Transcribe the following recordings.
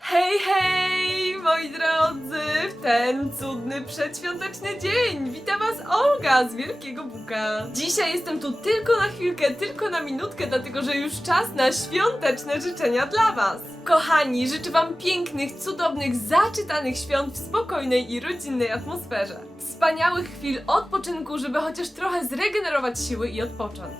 Hej, hej, moi drodzy, w ten cudny przedświąteczny dzień wita was Olga z Wielkiego Buka. Dzisiaj jestem tu tylko na chwilkę, tylko na minutkę, dlatego że już czas na świąteczne życzenia dla was. Kochani, życzę wam pięknych, cudownych, zaczytanych świąt w spokojnej i rodzinnej atmosferze. Wspaniałych chwil odpoczynku, żeby chociaż trochę zregenerować siły i odpocząć.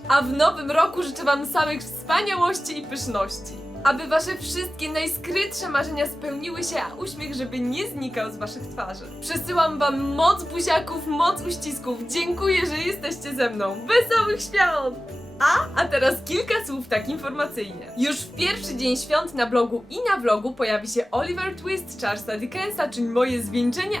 A w nowym roku życzę wam samych wspaniałości i pyszności. Aby wasze wszystkie najskrytsze marzenia spełniły się, a uśmiech żeby nie znikał z waszych twarzy. Przesyłam wam moc buziaków, moc uścisków. Dziękuję, że jesteście ze mną. Wesołych świąt! A, a teraz kilka słów tak informacyjnie. Już w pierwszy dzień świąt na blogu i na vlogu pojawi się Oliver Twist Charlesa Dickensa, czyli moje zwieńczenie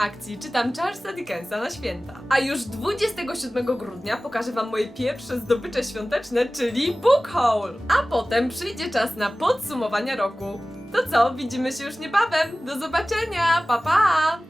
akcji. Czytam Charlesa Dickensa na święta. A już 27 grudnia pokażę wam moje pierwsze zdobycze świąteczne, czyli Book Haul. A potem przyjdzie czas na podsumowania roku. To co, widzimy się już niebawem. Do zobaczenia, pa pa!